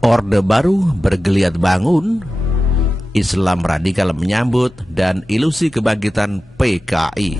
Orde baru bergeliat bangun, Islam radikal menyambut, dan ilusi kebangkitan PKI.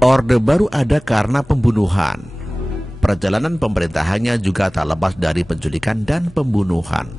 Orde baru ada karena pembunuhan. Perjalanan pemerintahannya juga tak lepas dari penculikan dan pembunuhan.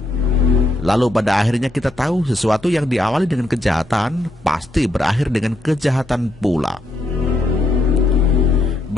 Lalu pada akhirnya kita tahu sesuatu yang diawali dengan kejahatan pasti berakhir dengan kejahatan pula.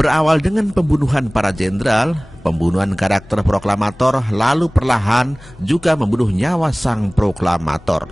Berawal dengan pembunuhan para jenderal, pembunuhan karakter proklamator, lalu perlahan juga membunuh nyawa sang proklamator.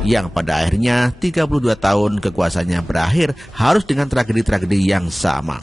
Yang pada akhirnya 32 tahun kekuasaannya berakhir harus dengan tragedi-tragedi yang sama.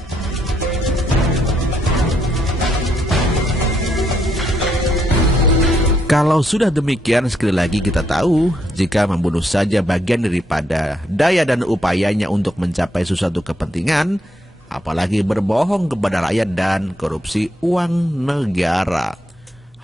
Kalau sudah demikian, sekali lagi kita tahu, jika membunuh saja bagian daripada daya dan upayanya untuk mencapai sesuatu kepentingan, apalagi berbohong kepada rakyat dan korupsi uang negara.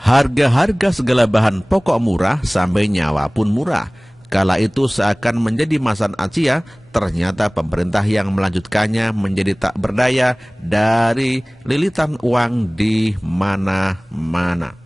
Harga-harga segala bahan pokok murah sampai nyawa pun murah. Kala itu seakan menjadi masan Asia, ternyata pemerintah yang melanjutkannya menjadi tak berdaya dari lilitan uang di mana-mana.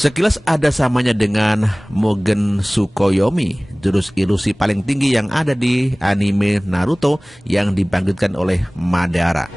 Sekilas ada samanya dengan Mugen Sukoyomi, jurus ilusi paling tinggi yang ada di anime Naruto yang dibangkitkan oleh Madara.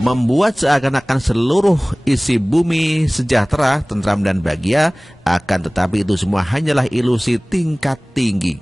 Membuat seakan-akan seluruh isi bumi sejahtera, tentram dan bahagia, akan tetapi itu semua hanyalah ilusi tingkat tinggi.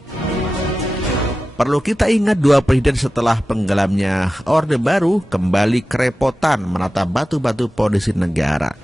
Perlu kita ingat dua presiden setelah penggelamnya Orde Baru kembali kerepotan menata batu-batu pondisi negara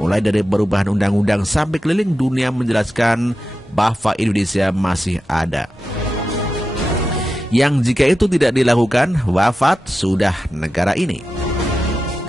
mulai dari perubahan undang-undang sampai keliling dunia menjelaskan bahwa Indonesia masih ada. Yang jika itu tidak dilakukan, wafat sudah negara ini.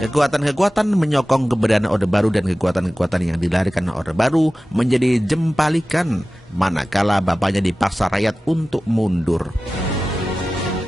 Kekuatan-kekuatan menyokong keberadaan Orde Baru dan kekuatan-kekuatan yang dilarikan Orde Baru menjadi jempalikan manakala bapaknya dipaksa rakyat untuk mundur.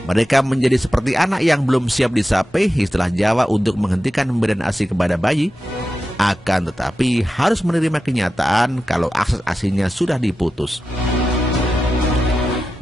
Mereka menjadi seperti anak yang belum siap disapai istilah Jawa untuk menghentikan pemberian ASI kepada bayi akan tetapi harus menerima kenyataan kalau akses aslinya sudah diputus.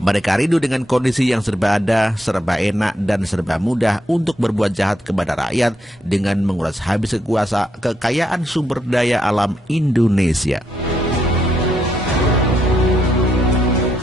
Mereka rindu dengan kondisi yang serba ada, serba enak, dan serba mudah untuk berbuat jahat kepada rakyat dengan menguras habis kekuasa kekayaan sumber daya alam Indonesia.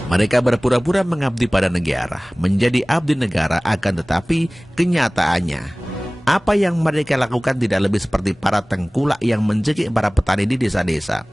Mereka berpura-pura mengabdi pada negara, menjadi abdi negara akan tetapi kenyataannya apa yang mereka lakukan tidak lebih seperti para tengkulak yang mencekik para petani di desa-desa.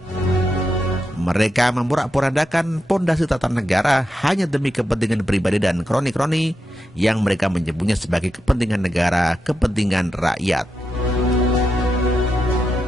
Mereka memporak-porandakan pondasi tata negara hanya demi kepentingan pribadi dan kroni-kroni yang mereka menyebutnya sebagai kepentingan negara, kepentingan rakyat.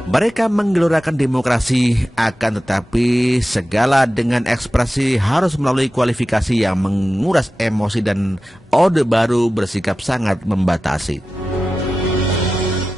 Mereka menggelorakan demokrasi, akan tetapi segala dengan ekspresi harus melalui kualifikasi yang menguras emosi dan ode baru bersikap sangat membatasi.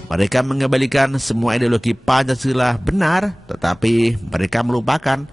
Mereka mengembalikan semua ideologi Pancasila benar, tetapi mereka melupakan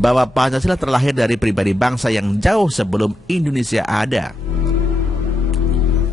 bahwa Pancasila terlahir dari pribadi bangsa yang jauh sebelum Indonesia ada.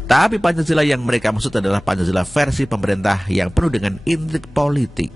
Tapi Pancasila yang mereka maksud adalah Pancasila versi pemerintah yang penuh dengan intrik politik.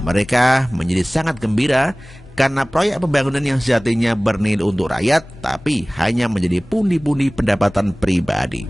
Mereka menjadi sangat gembira karena proyek pembangunan yang sejatinya bernilai untuk rakyat, tapi hanya menjadi pundi-pundi pendapatan pribadi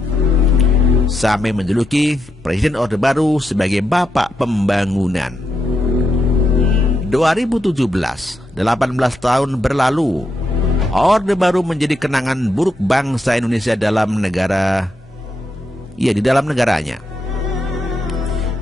sampai menjuluki Presiden Orde Baru sebagai Bapak Pembangunan. 2017, 18 tahun berlalu, Orde Baru menjadi kenangan buruk bangsa Indonesia dalam negara, ya di dalam negaranya.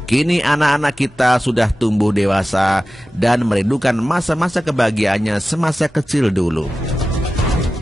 Kini anak-anak kita sudah tumbuh dewasa dan merindukan masa-masa kebahagiaannya semasa kecil dulu.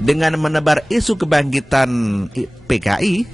Dengan menebar isu kebangkitan PKI,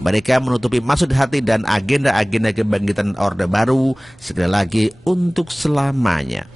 mereka menutupi maksud hati dan agenda-agenda kebangkitan Orde Baru sekali lagi untuk selamanya.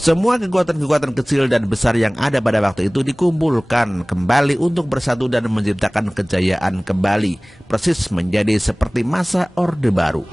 Semua kekuatan-kekuatan kecil dan besar yang ada pada waktu itu dikumpulkan kembali untuk bersatu dan menciptakan kejayaan kembali, persis menjadi seperti masa Orde Baru.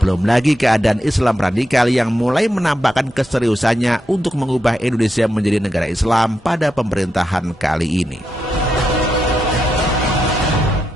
Belum lagi keadaan Islam radikal yang mulai menampakkan keseriusannya untuk mengubah Indonesia menjadi negara Islam pada pemerintahan kali ini.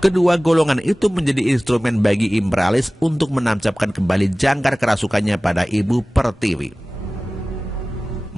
Kedua golongan itu menjadi instrumen bagi imperialis untuk menancapkan kembali jangkar kerasukannya pada Ibu Pertiwi.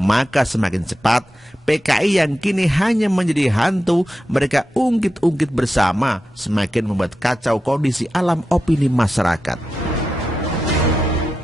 Maka semakin cepat PKI yang kini hanya menjadi hantu mereka ungkit-ungkit bersama semakin membuat kacau kondisi alam opini masyarakat.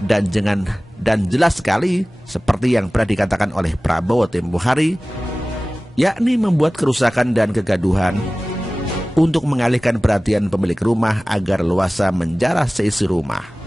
Dan jangan dan jelas sekali seperti yang pernah dikatakan oleh Prabowo tempo hari yakni membuat kerusakan dan kegaduhan untuk mengalihkan perhatian pemilik rumah agar luasa menjarah seisi rumah.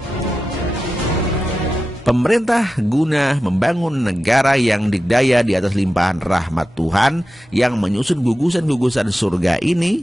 Pemerintah guna membangun negara yang dikdaya di atas limpahan rahmat Tuhan yang menyusun gugusan-gugusan surga ini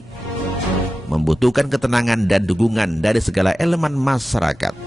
membutuhkan ketenangan dan dukungan dari segala elemen masyarakat.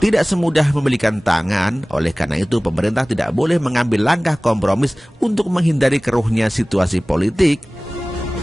Tidak semudah membelikan tangan, oleh karena itu pemerintah tidak boleh mengambil langkah kompromis untuk menghindari keruhnya situasi politik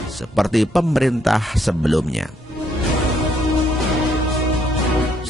seperti pemerintah sebelumnya.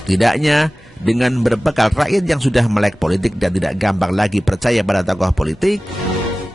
Setidaknya, dengan berbekal rakyat yang sudah melek politik dan tidak gampang lagi percaya pada tokoh politik,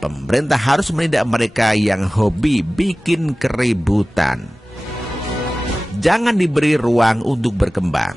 pemerintah harus menindak mereka yang hobi bikin keributan. Jangan diberi ruang untuk berkembang.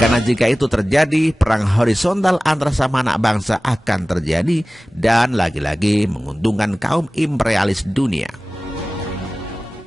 Karena jika itu terjadi, perang horizontal antara sama anak bangsa akan terjadi dan lagi-lagi menguntungkan kaum imperialis dunia.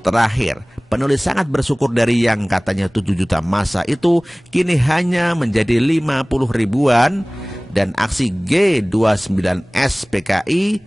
Terakhir, Penulis sangat bersyukur dari yang katanya 7 juta masa itu kini hanya menjadi 50 ribuan. Dan aksi G29S PKI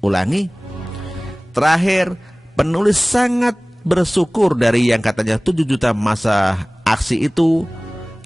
ulangi terakhir penulis sangat bersyukur dari yang katanya 7 juta masa aksi itu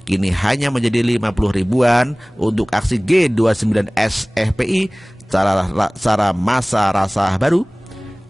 kini hanya menjadi 50 ribuan. Untuk aksi G29S FPI secara, secara masa rasa baru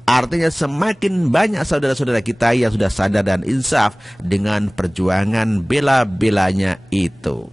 Artinya semakin banyak saudara-saudara kita yang sudah sadar dan insaf dengan perjuangan bela-belanya itu.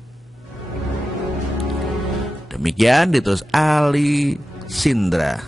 Demikian ditulis Ali Sindra.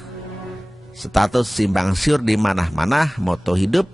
Status simpang siur di mana-mana moto hidup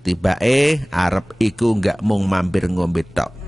tiba eh Arab iku nggak mung mampir ngombe tok.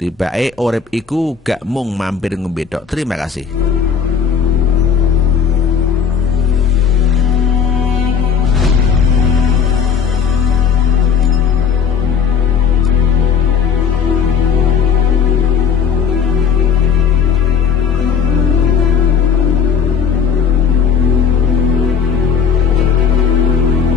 Tiba eh orep iku gak mung mampir ngombe tok. Terima kasih.